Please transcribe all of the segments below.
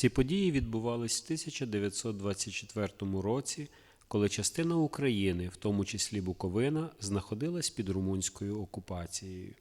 Ці події відбувались в 1924 році, коли частина України, в тому числі Буковина, знаходилась під румунською окупацією.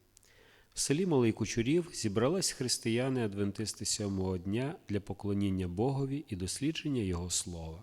В селі Малий Кучурів зібрались християни-адвентисти сьомого дня для поклоніння Богові і дослідження Його слова.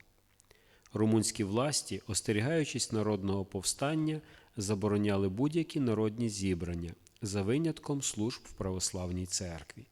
Румунські власті, остерігаючись народного повстання, забороняли будь-які народні зібрання за винятком служб в православній церкві.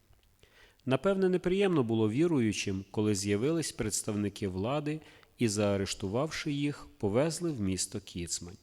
Напевне, неприємно було віруючим, коли з'явились представники влади і, заарештувавши їх, повезли в місто Кіцмань.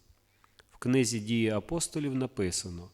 В книзі дії апостолів написано: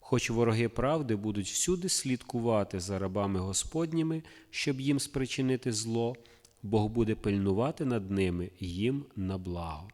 хоч вороги правди будуть всюди слідкувати за рабами Господніми, щоб їм спричинити зло, Бог буде пильнувати над ними їм на благо.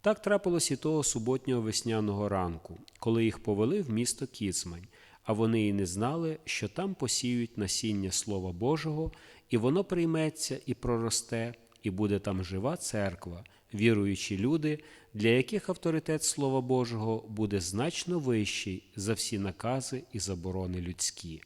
Так трапилось і того суботнього весняного ранку, коли їх повели в місто Кіцмань, а вони і не знали, що там посіють насіння Слова Божого, і воно прийметься і проросте, і буде там жива церква, віруючі люди, для яких авторитет Слова Божого буде значно вищий за всі накази і заборони людські.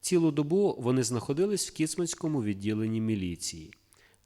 Цілу добу вони знаходились в Кіцманському відділенні міліції.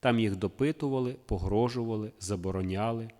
Там їх допитували, погрожували, забороняли.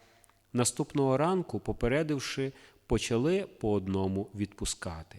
Наступного ранку, попередивши, почали по одному відпускати.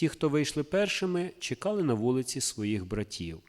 Ті, хто вийшли першими, чекали на вулиці своїх братів.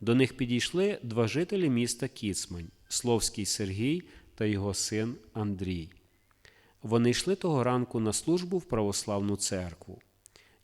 До них підійшли два жителі міста Кіцмань Словський Сергій та його син Андрій. Вони йшли того ранку на службу в православну церкву.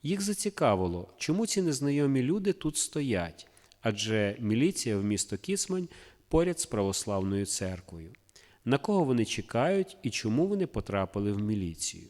Їх зацікавило, чому ці незнайомі люди тут стоять, адже міліція в місто Кіцмань поряд з православною церквою. На кого вони чекають і чому вони потрапили в міліцію?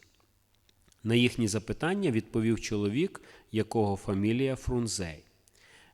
На їхні запитання відповів чоловік, якого фамілія Фрунзей.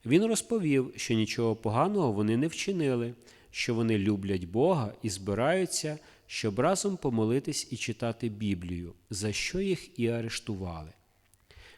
Він розповів, що нічого поганого вони не вчинили, що вони люблять Бога і збираються, щоб разом помолитись і читати Біблію, за що їх і арештували.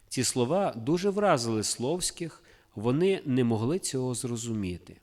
Ці слова дуже вразили Словських, вони не могли цього зрозуміти.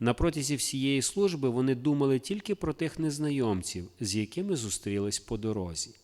На протязі всієї служби вони думали тільки про тих незнайомців, з якими зустрілись по дорозі.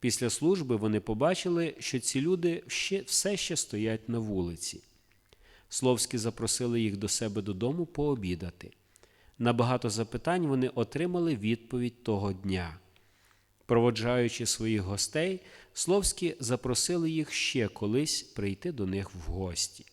Після служби вони побачили, що ці люди ще, все ще стоять на вулиці. Словські запросили їх до себе додому пообідати. На багато запитань вони отримали відповідь того дня. Проводжаючи своїх гостей, Словські запросили їх ще колись прийти до них в гості.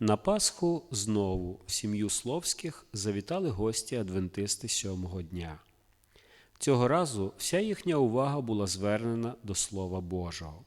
На Пасху знову в сім'ю Словських завітали гості адвентисти сьомого дня. Цього разу вся їхня увага була звернена до Слова Божого.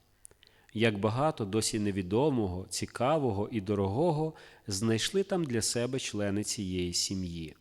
Як багато досі невідомого, цікавого і дорогого знайшли там для себе члени цієї сім'ї.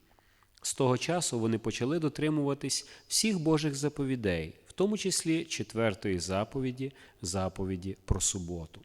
З того часу вони почали дотримуватись всіх Божих заповідей, в тому числі четвертої заповіді, заповіді про суботу.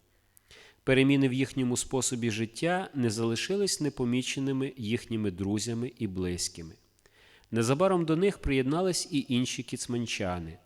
Переміни в їхньому способі життя не залишились непоміченими їхніми друзями і близькими. Незабаром до них приєднались і інші кіцманчани,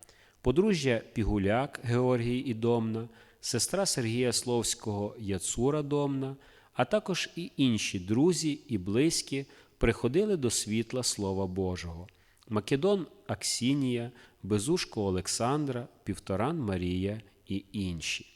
подружжя Пігуляк Георгій і Домна, сестра Сергія Словського Яцура Домна, а також і інші друзі і близькі приходили до світла Слова Божого. Македон Аксінія, Безушко Олександра, Півторан Марія і інші.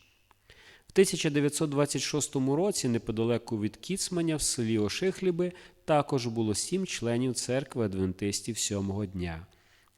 В 1926 році, неподалеку від Кіцманя, в селі Ошихліби, також було сім членів церкви адвентистів сьомого дня.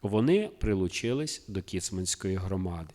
Вони прилучились до Кіцманської громади.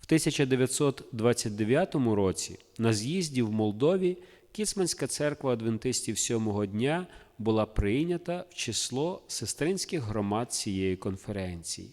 В 1929 році на з'їзді в Молдові Кіцманська церква адвентистів сьомого дня була прийнята в число сестринських громад цієї конференції.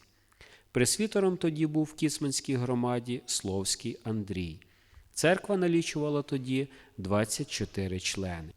Пресвітором тоді був в Кіцманській громаді Словський Андрій. Церква налічувала тоді 24 члени.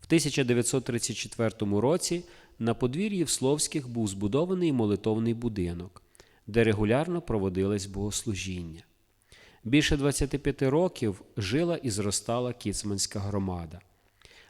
В 1934 році на подвір'ї в Словських був збудований молитовний будинок, де регулярно проводились богослужіння. Більше 25 років жила і зростала Кіцманська громада.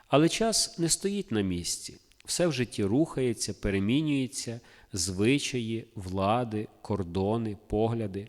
Але час не стоїть на місці. Все в житті рухається, перемінюється, звичаї, влади, кордони, погляди.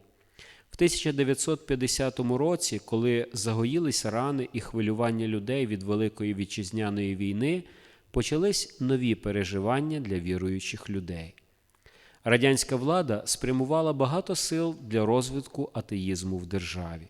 В 1950 році, коли загоїлись рани і хвилювання людей від Великої вітчизняної війни, почались нові переживання для віруючих людей. Радянська влада спрямувала багато сил для розвитку атеїзму в державі.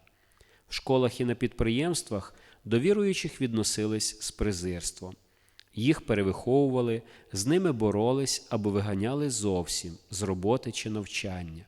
В школах і на підприємствах до віруючих відносились з презирством. Їх перевиховували, з ними боролись або виганяли зовсім з роботи чи навчання.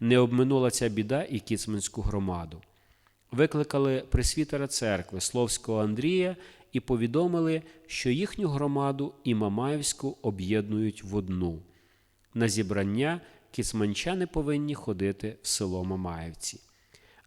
Не обминула ця біда і кіцманську громаду. Викликали пресвітера церкви Словського Андрія і повідомили, що їхню громаду і Мамаївську об'єднують в одну. На зібрання кіцманчани повинні ходити в село Мамаївці,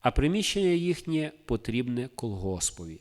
а приміщення їхнє потрібне колгоспові.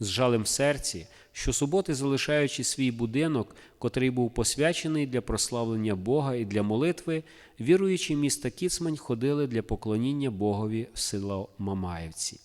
З жалем в серці, щосуботи залишаючи свій будинок, котрий був посвячений для прославлення Бога і для молитви, віруючі міста Кіцмань ходили для поклоніння Богові в село Мамаївці.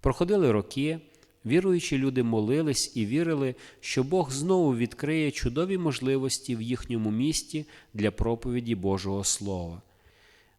Проходили роки, віруючі люди молились і вірили, що Бог знову відкриє чудові можливості в їхньому місті для проповіді Божого Слова.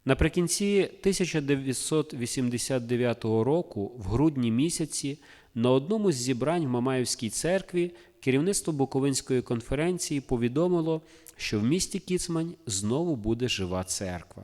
Наприкінці 1989 року, в грудні місяці, на одному з зібрань в Мамаївській церкві керівництво Буковинської конференції повідомило, що в місті Кіцмань знову буде жива церква,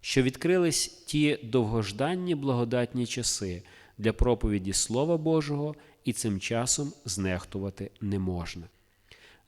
що відкрились ті довгожданні благодатні часи для проповіді Слова Божого, і цим часом знехтувати не можна.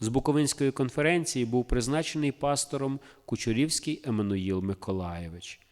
З Буковинської конференції був призначений пастором Кучурівський Еммануїл Миколаєвич.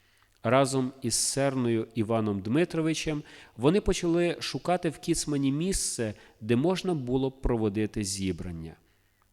Разом із Серною Іваном Дмитровичем вони почали шукати в Кіцмані місце, де можна було б проводити зібрання.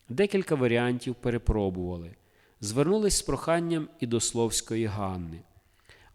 Декілька варіантів перепробували. Звернулись з проханням і до Словської Ганни.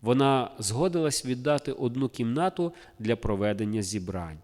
Вона згодилась віддати одну кімнату для проведення зібрань.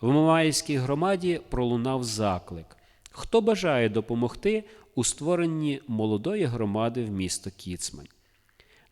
В Мамаївській громаді пролунав заклик. Хто бажає допомогти у створенні молодої громади в місто Кіцмань?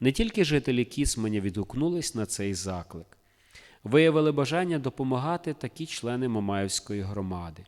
Не тільки жителі Кіцманя відгукнулись на цей заклик, виявили бажання допомагати такі члени Мамаївської громади.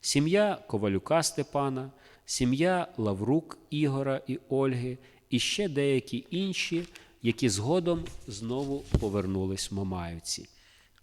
Сім'я Ковалюка Степана, сім'я Лаврук Ігора і Ольги, і ще деякі інші, які згодом знову повернулись в Мамаївці.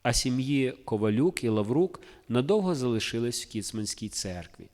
А сім'ї Ковалюк і Лаврук надовго залишились в Кіцманській церкві.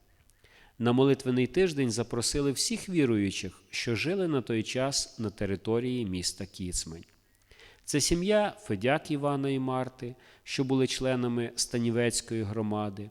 На молитвений тиждень запросили всіх віруючих, що жили на той час на території міста Кіцмань. Це сім'я Федяк Івана і Марти, що були членами Станівецької громади,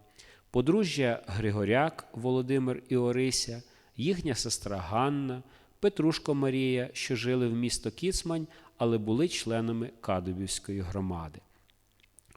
подружжя Григоряк Володимир і Орися, їхня сестра Ганна, Петрушко Марія, що жили в місто Кіцмань, але були членами Кадубівської громади.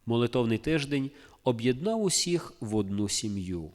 Молитовний тиждень об'єднав усіх в одну сім'ю.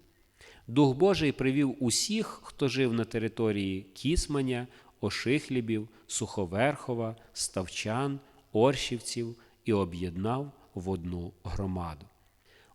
Дух Божий привів усіх, хто жив на території Кісманя, Ошихлібів, Суховерхова, Ставчан, Оршівців і об'єднав в одну громаду.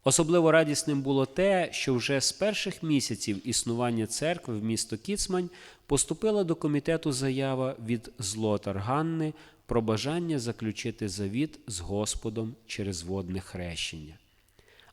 Особливо радісним було те, що вже з перших місяців існування церкви в місто Кіцмань поступила до комітету заява від Злотар Ганни про бажання заключити завіт з Господом через водне хрещення.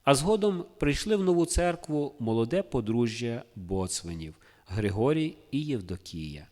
А згодом прийшли в нову церкву молоде подружжя Боцвинів Григорій і Євдокія.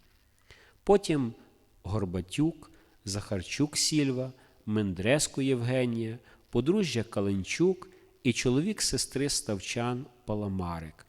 Потім Горбатюк, Захарчук Сільва, Мендреску Євгенія, подружжя Каленчук і чоловік сестри Ставчан Паламарик.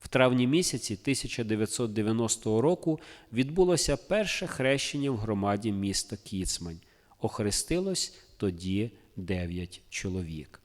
В травні місяці 1990 року відбулося перше хрещення в громаді міста Кіцмань. Охрестилось тоді дев'ять чоловік.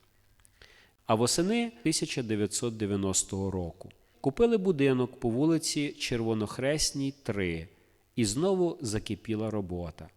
А восени 1990 року купили будинок по вулиці Червонохресній, 3, і знову закипіла робота.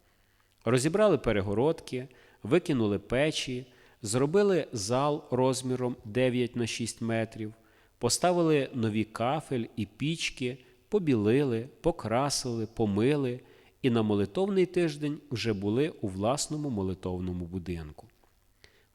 Розібрали перегородки, викинули печі, зробили зал розміром 9 на 6 метрів, поставили нові кафель і пічки, побілили, покрасили, помили і на молитовний тиждень вже були у власному молитовному будинку.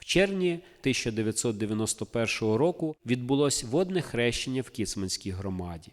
В червні 1991 року відбулось водне хрещення в Кіцманській громаді.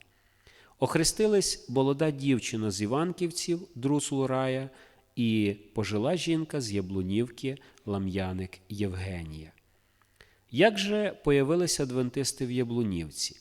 Охрестились молода дівчина з Іванківців Друсулрая і пожила жінка з Яблунівки Лам'яник Євгенія. Як же появилися адвентисти в Яблунівці?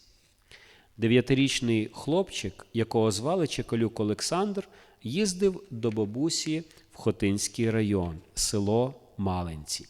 Дев'ятирічний хлопчик, якого звали Чекалюк Олександр, їздив до бабусі в Хотинський район, село Малинці.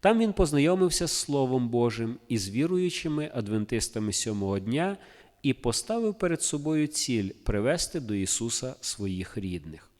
Там він познайомився з Словом Божим і з віруючими адвентистами сьомого дня і поставив перед собою ціль привести до Ісуса своїх рідних.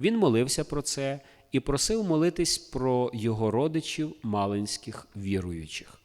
Він молився про це і просив молитись про його родичів малинських віруючих.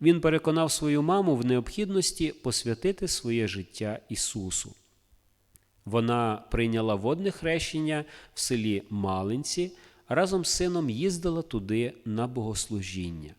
Він переконав свою маму в необхідності посвятити своє життя Ісусу. Вона прийняла водне хрещення в селі Малинці, разом з сином їздила туди на богослужіння.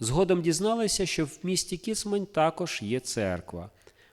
Згодом дізналися, що в місті Кіцмань також є церква.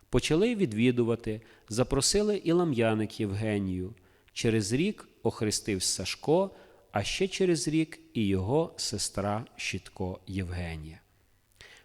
Почали відвідувати, запросили і лам'яник Євгенію. Через рік охрестив Сашко, а ще через рік і його сестра Щитко Євгенія.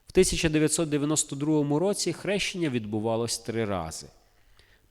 В 1992 році хрещення відбувалось три рази.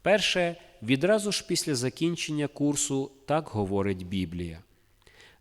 Перше відразу ж після закінчення курсу так говорить Біблія.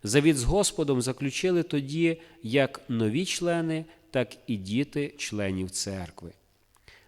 Завіт з Господом заключили тоді як нові члени, так і діти членів церкви.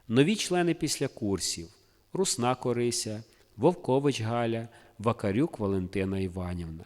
Нові члени після курсів Русна Корися, Вовкович Галя, Вакарюк Валентина Іванівна.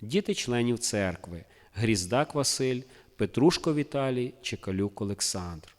Діти членів церкви Гріздак Василь, Петрушко Віталій, Чекалюк Олександр.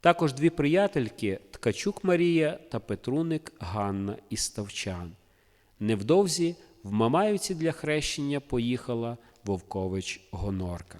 Також дві приятельки Ткачук Марія та Петруник Ганна із Ставчан. Невдовзі в Мамаївці для хрещення поїхала Вовкович Гонорка.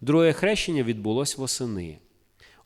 Друге хрещення відбулось восени.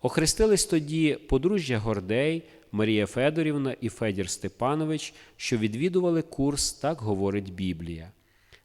Охрестились тоді подружжя Гордей, Марія Федорівна і Федір Степанович, що відвідували курс Так говорить Біблія.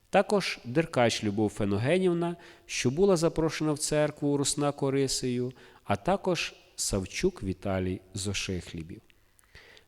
Також Деркач Любов Феногенівна, що була запрошена в церкву Русна Корисею, а також Савчук Віталій з Ошихлібів.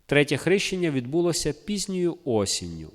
Третє хрещення відбулося пізньою осінню.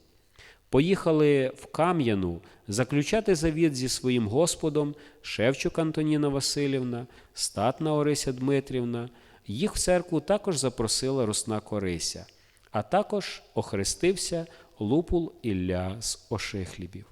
Поїхали в Кам'яну заключати завіт зі своїм Господом Шевчук Антоніна Васильівна, Статна Орися Дмитрівна. Їх в церкву також запросила Русна Корися, а також охрестився Лупул Ілля з Ошихлібів.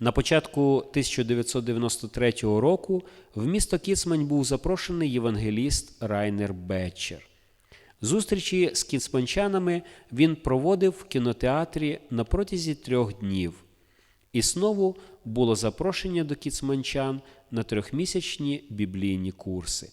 На початку 1993 року в місто Кіцмань був запрошений євангеліст Райнер Бетчер. Зустрічі з кіцманчанами він проводив в кінотеатрі на протязі трьох днів. І знову було запрошення до кіцманчан на трьохмісячні біблійні курси.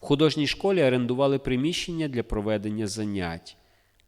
В художній школі орендували приміщення для проведення занять.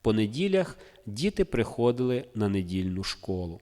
По неділях діти приходили на недільну школу.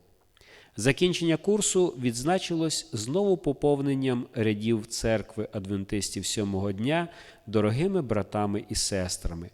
Закінчення курсу відзначилось знову поповненням рядів церкви адвентистів сьомого дня дорогими братами і сестрами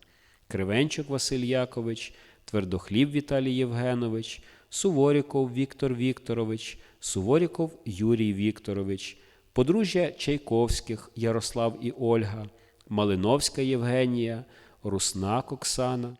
Кривенчук Василь Якович, Твердохліб Віталій Євгенович, Суворіков Віктор Вікторович, Суворіков Юрій Вікторович, подружжя Чайковських Ярослав і Ольга, Малиновська Євгенія, Руснак Оксана.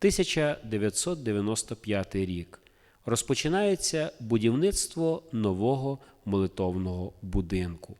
1995 рік розпочинається будівництво нового молитовного будинку.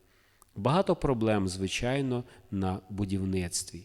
Багато проблем, звичайно, на будівництві.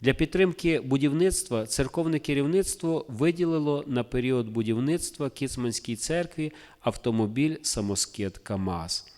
Для підтримки будівництва церковне керівництво виділило на період будівництва Кіцманській церкві автомобіль самоскид КАМАЗ.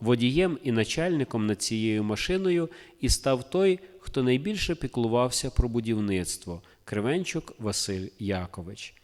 Водієм і начальником над цією машиною і став той, хто найбільше піклувався про будівництво Кривенчук Василь Якович.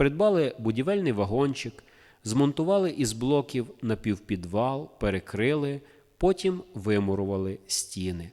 Придбали будівельний вагончик, змонтували із блоків напівпідвал, перекрили, потім вимурували стіни.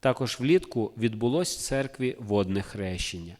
Також влітку відбулось в церкві водне хрещення.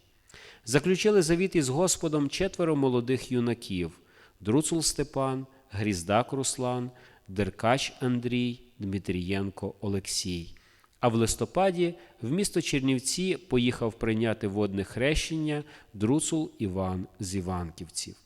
Заключили завіт із Господом четверо молодих юнаків Друцул Степан, Гріздак Руслан, Деркач Андрій, Дмитрієнко Олексій. А в листопаді в місто Чернівці поїхав прийняти водне хрещення Друцул Іван з Іванківців.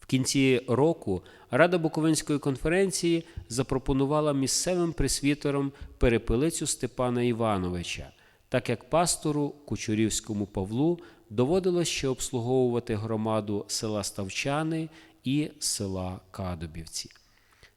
В кінці року Рада Буковинської конференції запропонувала місцевим присвітерам перепилицю Степана Івановича, так як пастору Кучурівському Павлу доводилось ще обслуговувати громаду села Ставчани і села Кадобівці.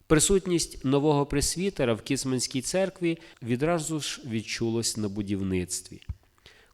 Присутність нового пресвітера в Кіцманській церкві відразу ж відчулось на будівництві.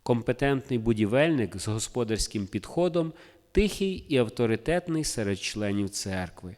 Компетентний будівельник з господарським підходом, тихий і авторитетний серед членів церкви.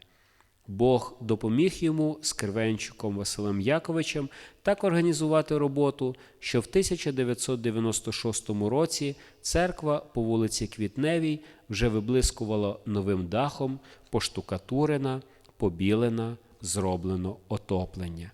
Бог допоміг йому з Кривенчуком Василем Яковичем так організувати роботу, що в 1996 році церква по вулиці Квітневій вже виблискувала новим дахом, поштукатурена, побілена зроблено отоплення.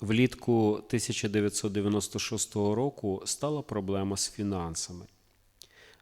Влітку 1996 року стала проблема з фінансами.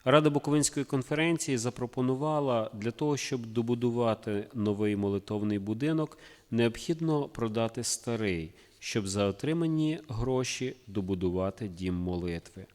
Рада Буковинської конференції запропонувала для того, щоб добудувати новий молитовний будинок, необхідно продати старий, щоб за отримані гроші добудувати дім молитви.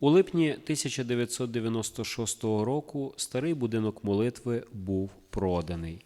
У липні 1996 року старий будинок молитви був проданий.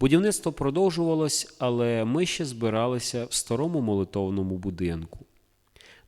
Будівництво продовжувалось, але ми ще збиралися в старому молитовному будинку.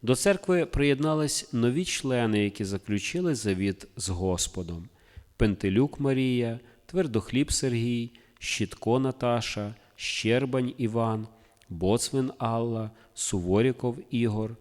До церкви приєднались нові члени, які заключили завіт з Господом: Пентелюк Марія, Твердохліб Сергій, Щітко Наташа, Щербань Іван, Боцвин Алла, Суворіков Ігор,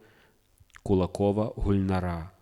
Кулакова Гульнара.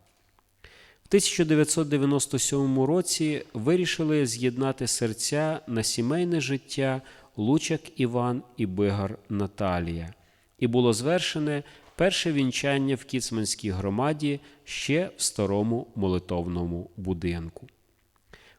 В 1997 році вирішили з'єднати серця на сімейне життя Лучак Іван і Бигар Наталія, і було звершене перше вінчання в Кіцманській громаді ще в старому молитовному будинку.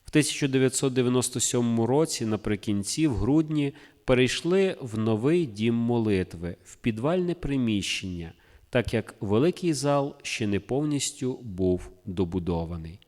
В 1997 році, наприкінці, в грудні, перейшли в новий дім молитви, в підвальне приміщення, так як великий зал ще не повністю був добудований.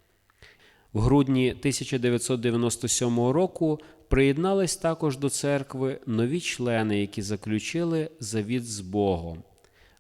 В грудні 1997 року приєднались також до церкви нові члени, які заключили завіт з Богом: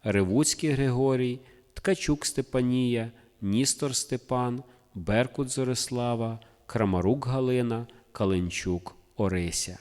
Ревуцький Григорій, Ткачук Степанія, Ністор Степан, Беркут Зорислава, Крамарук Галина, Каленчук Орися.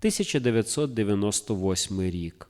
1998 рік.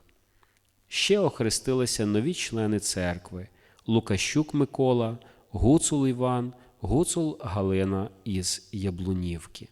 Ще охрестилися нові члени церкви Лукащук Микола, Гуцул Іван, Гуцул Галина із Яблунівки.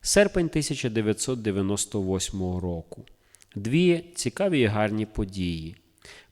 Серпень 1998 року. Дві цікаві і гарні події.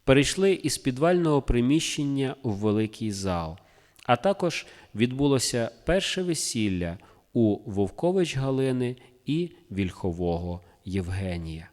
Перейшли із підвального приміщення в великий зал, а також відбулося перше весілля у Вовкович Галини і Вільхового Євгенія.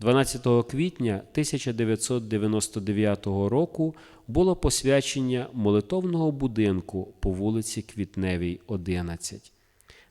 12 квітня 1999 року було посвячення молитовного будинку по вулиці Квітневій, 11.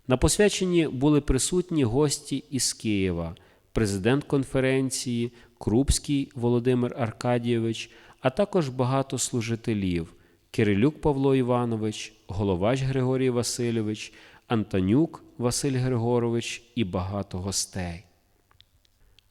На посвяченні були присутні гості із Києва, президент конференції, Крупський Володимир Аркадійович, а також багато служителів Кирилюк Павло Іванович, Головач Григорій Васильович, Антонюк Василь Григорович і багато гостей.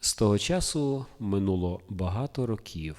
З того часу минуло багато років.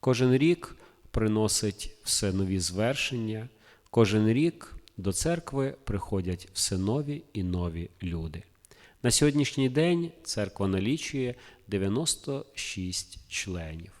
Кожен рік приносить все нові звершення, кожен рік до церкви приходять все нові і нові люди. На сьогоднішній день церква налічує 96 членів.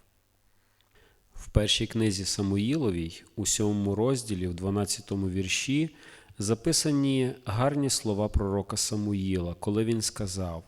В першій книзі Самуїловій, у сьомому розділі, в 12 вірші, записані гарні слова пророка Самуїла, коли він сказав: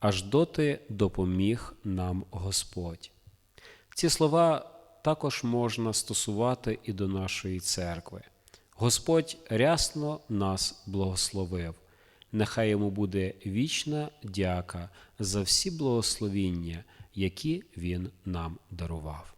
Аж доти допоміг нам Господь. Ці слова також можна стосувати і до нашої церкви. Господь рясно нас благословив. Нехай йому буде вічна дяка за всі благословіння, які Він нам дарував.